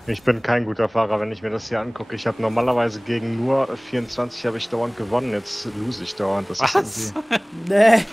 Ich bin kein guter Fahrer, wenn ich mir das hier angucke. Ich habe normalerweise gegen nur 24 habe ich dauernd gewonnen, jetzt lose ich dauernd. Das Was? ist irgendwie... Nee.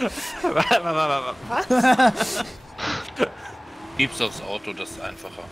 Gib's aufs Auto, das ist einfacher.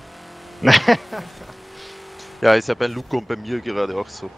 Ja, ist ja bei Luco und bei mir gerade auch so.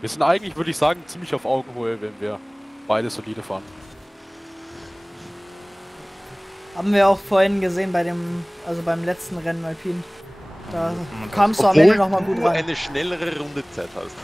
Wir sind eigentlich, würde ich sagen, ziemlich auf Augenhöhe, wenn wir beide solide fahren. Haben wir auch vorhin gesehen bei dem, also beim letzten Rennen Alpin. Da Mhm. kamst du am Ende nochmal gut du ran. eine schnellere Rundezeit hast.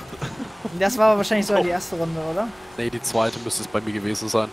Das war aber wahrscheinlich sogar die erste Runde, oder? Nee, die zweite müsste es bei mir gewesen sein.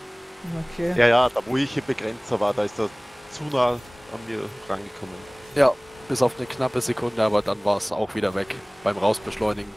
Okay. Ja, ja, da wo ich im Begrenzer war, da ist er zu nah an mir rangekommen. Ja, bis auf eine knappe Sekunde, aber dann war es auch wieder weg. Beim Rausbeschleunigen.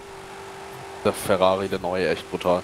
Der Ferrari, der neue, echt brutal.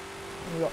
Ja.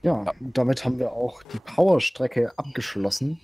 Ja, damit haben wir auch die Powerstrecke abgeschlossen.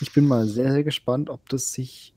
Ich bin mal sehr, sehr gespannt, ob das sich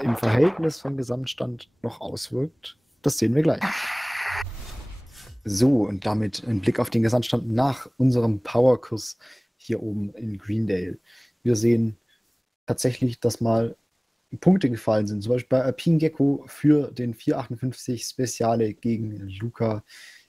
im Verhältnis vom Gesamtstand noch auswirkt. Das sehen wir gleich. So, und damit ein Blick auf den Gesamtstand nach unserem Powerkurs hier oben in Greendale. Wir sehen tatsächlich, dass mal Punkte gefallen sind. Zum Beispiel bei Alpine Gecko für den 458 Speziale gegen Luca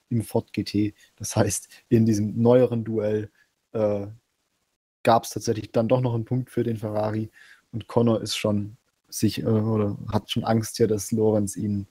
im Ford GT. Das heißt, in diesem neueren Duell äh, gab es tatsächlich dann doch noch einen Punkt für den Ferrari und Connor ist schon sich äh, oder hat schon Angst hier, dass Lorenz ihn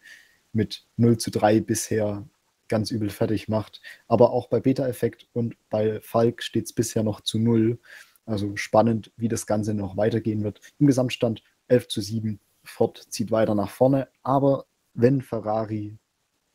mit 0 zu 3 bisher ganz übel fertig macht. Aber auch bei Beta-Effekt und bei Falk steht es bisher noch zu 0. Also spannend, wie das Ganze noch weitergehen wird. Im Gesamtstand 11 zu 7. Ford zieht weiter nach vorne. Aber wenn Ferrari,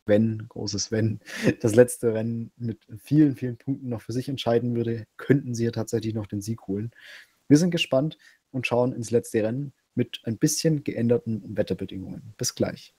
wenn, großes Wenn, das letzte Rennen mit vielen, vielen Punkten noch für sich entscheiden würde, könnten sie ja tatsächlich noch den Sieg holen. Wir sind gespannt und schauen ins letzte Rennen mit ein bisschen geänderten Wetterbedingungen. Bis gleich.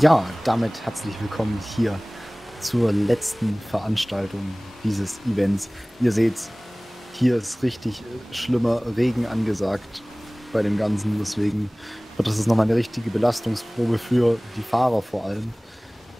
Ja, damit herzlich willkommen hier zur letzten Veranstaltung dieses Events. Ihr seht, hier ist richtig schlimmer Regen angesagt bei dem Ganzen. Deswegen wird das nochmal eine richtige Belastungsprobe für die Fahrer vor allem.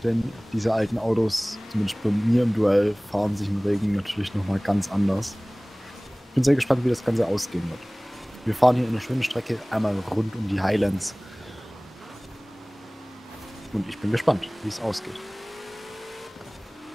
Denn diese alten Autos, zumindest bei mir im Duell, fahren sich im Regen natürlich nochmal ganz anders. Ich bin sehr gespannt, wie das Ganze ausgehen wird. Wir fahren hier eine schöne Strecke einmal rund um die Highlands. Und ich bin gespannt, wie es ausgeht.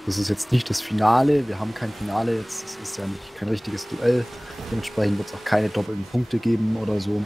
Das ist jetzt nicht das Finale. Wir haben kein Finale jetzt. Es ist ja nicht kein richtiges Duell. Dementsprechend wird es auch keine doppelten Punkte geben oder so.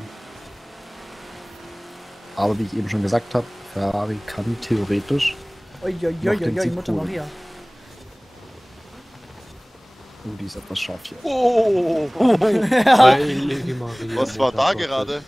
Aber wie ich eben schon gesagt habe, Ferrari kann theoretisch. Uiuiuiui, Mutter holen. Maria. Oh, die ist etwas scharf hier. Oh, Heilige Maria. was war da gerade?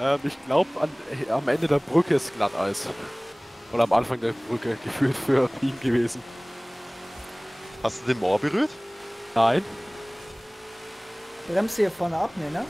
Ähm, ich glaube, am Ende der Brücke ist Glatteis. Oder am Anfang der Brücke gefühlt für ihn gewesen. Hast du den Moor berührt? Nein. Bremst hier vorne ab, ne, ne?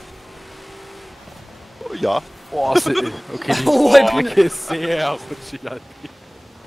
Oh, ja. Oh, se- okay, die Oh, Alpine. ist sehr rutschig, Alpine.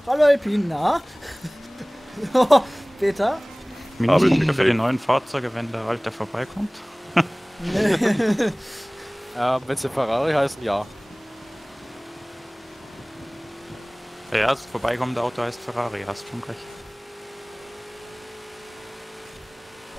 Hallo Alpin, na? Oh, Peter? Minusstücke für die neuen Fahrzeuge, wenn der alte vorbeikommt. Ähm, wenn sie Ferrari heißen, ja. Ja, das vorbeikommende Auto heißt Ferrari, hast schon recht.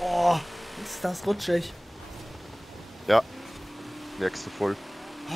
Oh, ist das rutschig. Ja. Merkst du voll.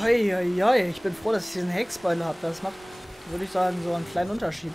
Hoi, hoi, hoi. Ich bin froh, dass ich diesen Heckspoiler habe. Das macht, würde ich sagen, so einen kleinen Unterschied.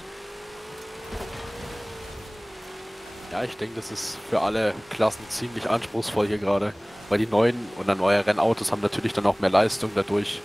Ja, ich denke, das ist für alle Klassen ziemlich anspruchsvoll hier gerade. Weil die neuen und dann neue Rennautos haben natürlich dann auch mehr Leistung, dadurch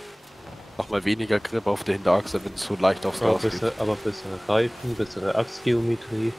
nochmal weniger Grip auf der Hinterachse, wenn es so leicht aufs Gas geht. aber bessere Reifen, bessere Achsgeometrie.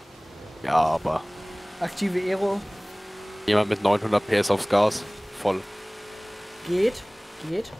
Ja, aber Aktive Aero jemand mit 900 PS aufs Gas, voll. geht, geht.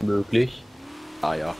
Möglich. Ah ja.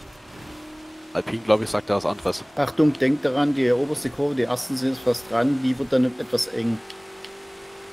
Alpine, glaube ich, sagt da was anderes. Achtung, denkt daran, die oberste Kurve, die ersten sind fast dran, die wird dann etwas eng.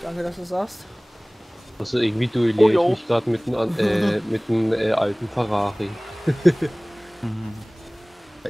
Danke, dass du sagst. Also irgendwie duelliere Oh, ich jo. mich gerade mit einem an- äh, mit einem äh, alten Ferrari.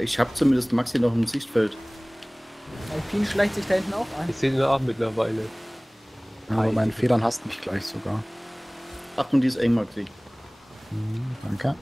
Ich habe zumindest Maxi noch im Sichtfeld. Alpin schleicht sich da hinten auch ein. Ich sehe ihn auch mittlerweile. Aber meinen Federn hast mich gleich sogar. Achtung, die ist eng, Maxi. Danke.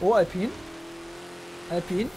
Oh, Alpin. Alpin.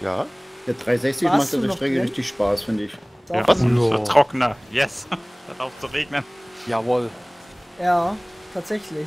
Ja. Der 360 Warst macht auf der Strecke drin? richtig Spaß, finde ich. Ja, was? Wird trockener. Yes. Hört auf zu regnen. Jawohl. Ja, tatsächlich.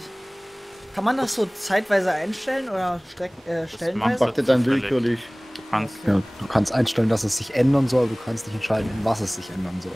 Kann man das so zeitweise einstellen oder Streck, äh, stellenweise? Macht er dann willkürlich. Du kannst Ja, du kannst einstellen, dass es sich ändern soll, du kannst nicht entscheiden, in was es sich ändern soll.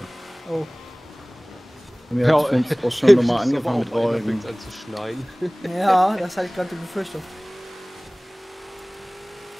Oh. Und wir haben uns auch schon nochmal angefangen mit Rollen. Ja, das hatte ich gerade die Befürchtung.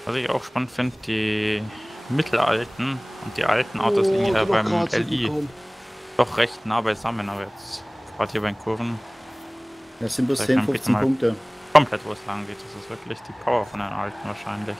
Was ich auch spannend finde, die mittelalten und die alten Autos liegen Oh, ja beim LI doch recht nah beisammen, aber jetzt gerade hier bei den Kurven Das sind bloß Vielleicht 10, dann bitte 15 mal- Punkte. komplett wo es lang geht. Das ist wirklich die Power von den alten wahrscheinlich.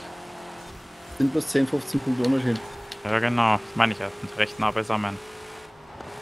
Sind bloß 10, 15 Punkte Unterschied. Ja genau, das meine ich ja, sind recht nah beisammen.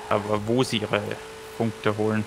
Aber wo sie ihre Punkte holen,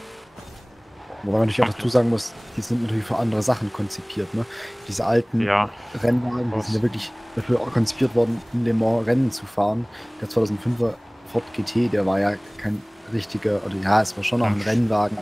Wobei man natürlich auch dazu sagen muss, die sind natürlich für andere Sachen konzipiert. Ne? Diese alten Ja. Rennwagen, die sind ja wirklich dafür konzipiert worden, in Le Mans Rennen zu fahren. Der 2005er Ford GT, der war ja kein richtiger, oder ja, es war schon noch ein. Rennwagen,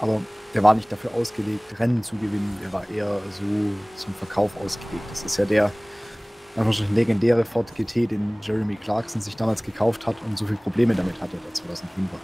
aber der war nicht dafür ausgelegt, Rennen zu gewinnen. Der war eher so zum Verkauf ausgelegt. Das ist ja der einfach schon legendäre Ford GT, den Jeremy Clarkson sich damals gekauft hat und so viele Probleme damit hatte, der 2005er.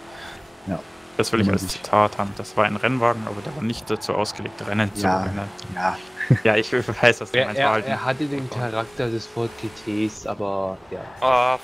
Ja. Das will ich als Zitat haben. Das war ein Rennwagen, aber der war nicht dazu ausgelegt, Rennen zu Ja, gewinnen. ja. Ja, ich weiß, was du Er, meinst. er, war halt er hatte den Charakter des Ford GTs, aber ja. Ah,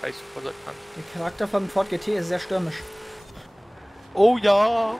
scheiß Vorderkant. Der Charakter von Ford GT ist sehr stürmisch. Oh ja!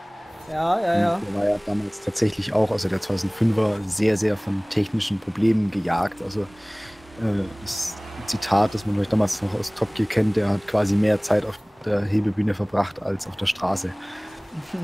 Ja, ja, ja. Der war ja damals tatsächlich auch, also der 2005er, sehr, sehr von technischen Problemen gejagt. Also äh, das Zitat, das man vielleicht damals noch aus Top Gear kennt, der hat quasi mehr Zeit auf der Hebebühne verbracht als auf der Straße.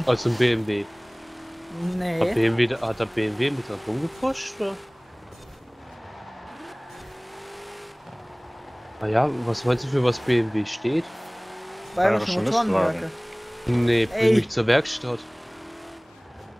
Also ein BMW. Hat, Nee. BMW. hat der BMW mit rumgepusht, oder? Naja, was meinst du, für was BMW steht? Bayerische Motorenwerke. Nee, bring Ey. mich zur Werkstatt.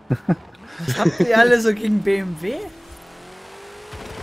Was habt ihr alle so gegen BMW?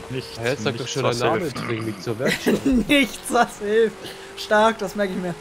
Nicht, Ja, jetzt sagt doch nichts, schon der Name, bring mich zur Werkstatt. Nichts, was hilft. Stark, das merke ich mir.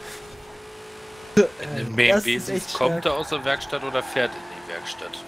Ein Das BMW ist echt kommt er aus der Werkstatt oder fährt in die Werkstatt?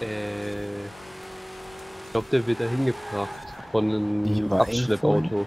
äh, ich glaube, der wird da hingebracht von einem Abschleppauto.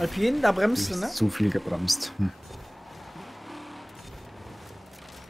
Alpin, da bremst du, ne? Zu viel gebremst. Hm.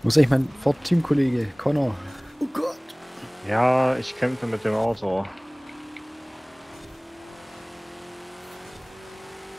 Wo ist eigentlich mein Ford-Teamkollege Connor? Oh Gott. Ja, ich kämpfe mit dem Auto.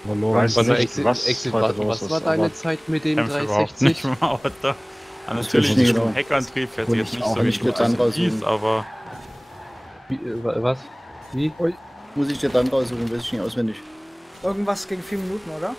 Exit, was Exit, war deine Zeit mit überhaupt 360? nicht Auto. Ja, Das natürlich nicht genau. Heckantrieb jetzt, Hol jetzt ich nicht so wie nicht das raussuchen. siehst, aber Wie, äh, wa- was? Wie? Muss ich dir dann raussuchen, weiß ich nicht auswendig. Irgendwas gegen vier Minuten, oder?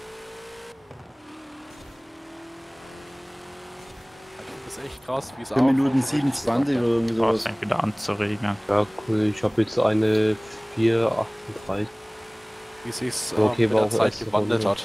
Das ist echt krass, wie es 4 Minuten 27 oder irgendwie sowas. fängt wieder an zu regnen. Ja, cool. Ich habe jetzt eine 438. Wie sich's Ja, okay, äh, mit der Zeit gewandelt hat.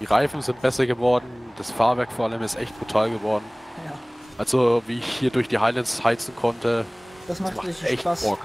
Die Reifen sind besser geworden, das Fahrwerk vor allem ist echt brutal geworden. Ja. Also wie ich hier durch die Highlands heizen konnte, Das macht richtig echt Spaß. Bock.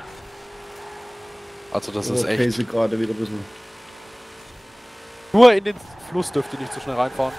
Also das Oh, ist echt. Casey gerade wieder ein bisschen. Nur in den Fluss dürft ihr nicht so schnell reinfahren.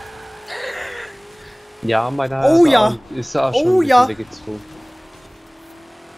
Ja, meiner Oh ja. ist er auch schon Oh ein ja. weggezogen.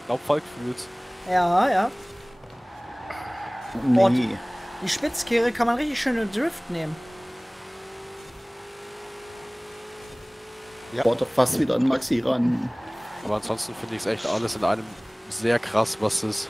Ich glaub, Falk fühlt's. Ja, ja. Nee. Die Spitzkehre kann man richtig schön in Drift nehmen. Ja. Bohrt doch fast wieder an Maxi ran. Aber ansonsten finde ich es echt alles in einem sehr krass, was es,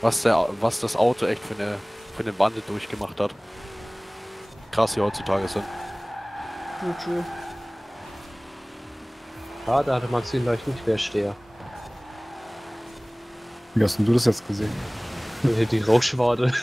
was der, was das Auto echt für eine, für eine Wandel durchgemacht hat. Krass, die heutzutage sind. True, true. Ja, da hatte Maxi vielleicht nicht mehr Steher. Wie hast denn du das jetzt gesehen? Die Rauschwade.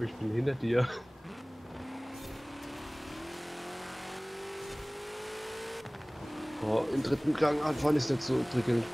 ich bin hinter dir. Oh, im dritten Gang anfahren ist nicht so prickelnd.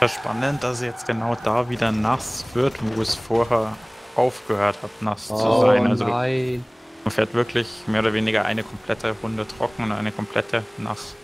Das ist spannend, dass es jetzt genau da wieder nass wird, wo es vorher aufgehört hat, nass zu Oh sein. Also du- nein. Man fährt wirklich mehr oder weniger eine komplette Runde trocken und eine komplette nass.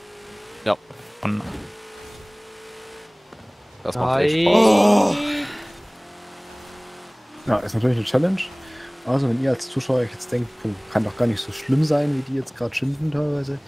Ja. Und Das macht echt. Spaß. Oh. Ja, ist natürlich eine Challenge. Also, wenn ihr als Zuschauer euch jetzt denkt, puh, kann doch gar nicht so schlimm sein, wie die jetzt gerade schimpfen teilweise.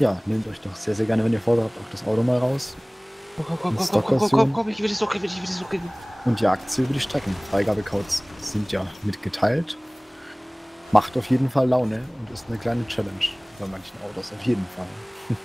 Ja, nehmt euch doch sehr, sehr gerne, wenn ihr vorhabt, auch das Auto mal raus Komm, komm, komm, komm, komm, komm, komm, ich will die Socke, ich will die Socke. und jagt sie über die Strecken. Freigabecodes sind ja mitgeteilt. Macht auf jeden Fall Laune und ist eine kleine Challenge bei manchen Autos, auf jeden Fall.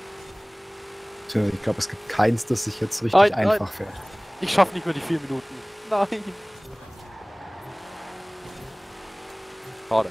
Tja, ich glaube, es gibt keins, das sich jetzt richtig Nein, nein. einfach fährt. Ich schaff nicht mehr die vier Minuten. Nein. Schade.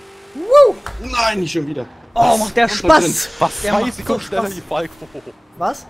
Nein, nicht schon wieder. Oh, macht der Spaß! Was? Der Zwei macht so Sekunden schneller Spaß. wie Falk. Was?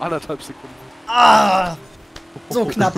Anderthalb Sekunden. Ah! So knapp.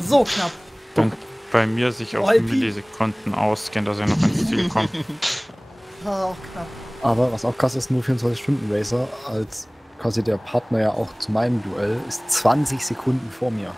So knapp. und bei mir sich auf Alpi. Millisekunden ausgehen, dass er noch ins Ziel kommt. Das war auch knapp. Aber was auch krass ist, nur 24-Stunden-Racer als quasi der Partner ja auch zu meinem Duell ist 20 Sekunden vor mir.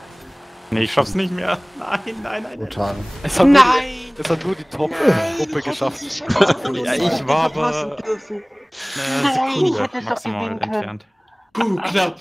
Nee, ich schaff's nicht mehr. Nein, nein, nein. Brutal. Es hat, Nur, die, es hat nur die Top-Gruppe geschafft. Ja, ich war aber eine Sekunde maximal entfernt. Puh, knapp.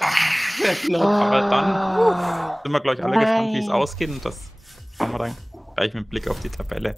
Sehr knapp. Aber dann sind wir, glaube ich, alle gespannt, wie es ausgeht und das machen wir dann gleich mit Blick auf die Tabelle.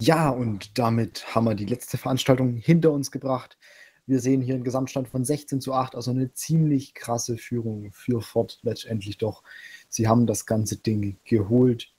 Ja, und damit haben wir die letzte Veranstaltung hinter uns gebracht. Wir sehen hier einen Gesamtstand von 16 zu 8, also eine ziemlich krasse Führung für Ford letztendlich doch. Sie haben das ganze Ding geholt.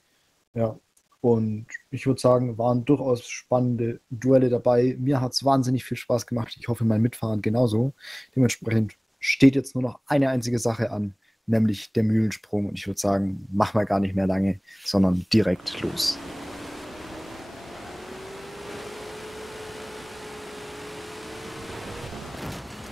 Ja, und ich würde sagen, waren durchaus spannende Duelle dabei. Mir hat es wahnsinnig viel Spaß gemacht. Ich hoffe, mein Mitfahrern genauso. Dementsprechend steht jetzt nur noch eine einzige Sache an, nämlich der Mühlensprung. Und ich würde sagen, machen wir gar nicht mehr lange, sondern direkt los.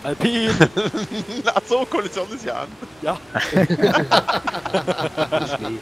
Alpin! Ach so, Kollision ist ja an. Ja.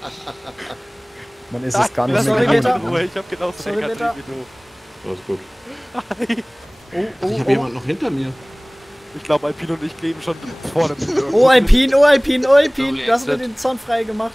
Man ist es gar nicht mehr gewohnt. Ich hab genauso Peter. wie du. Alles gut. Oh, oh, Ich habe oh. jemand noch hinter mir. Ich glaube, Alpin und ich kleben schon vorne. Oh, Alpin, oh, Alpin, oh, Alpin. Du hast mir den Zaun frei gemacht.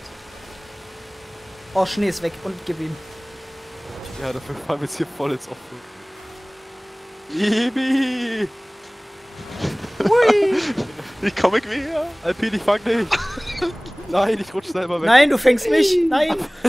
Oh, Schnee ist weg und gib ihm. Ja, dafür fahren wir jetzt hier voll ins Offene. Ibi! Ich komme quer. Alpin, ich fang dich! Nein, ich rutsch selber weg. Nein, du fängst mich. Nein.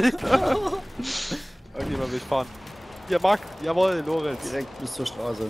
Irgendjemand will ich fahren. Ja, Marc, jawohl, Lorenz. Direkt bis zur Straße.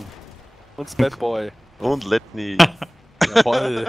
Und Spatboy. Und Letney. Jawohl.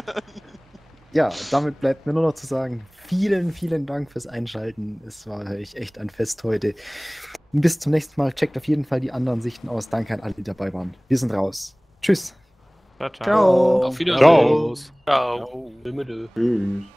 Ja, damit bleibt mir nur noch zu sagen, vielen, vielen Dank fürs Einschalten. Es war echt echt ein Fest heute. Bis zum nächsten Mal. Checkt auf jeden Fall die anderen Sichten aus. Danke an alle, die dabei waren. Wir sind raus. Tschüss. Ciao, ciao. Ciao. Auf Wiedersehen. Ciao. Ciao. Bimmede. Tschüss.